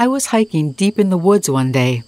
I was hiking deep in the woods one day.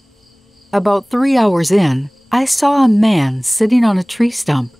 About three hours in, I saw a man sitting on a tree stump.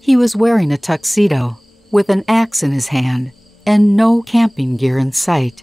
He was wearing a tuxedo, with an axe in his hand, and no camping gear in sight.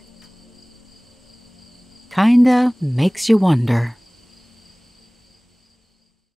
Kinda makes you wonder.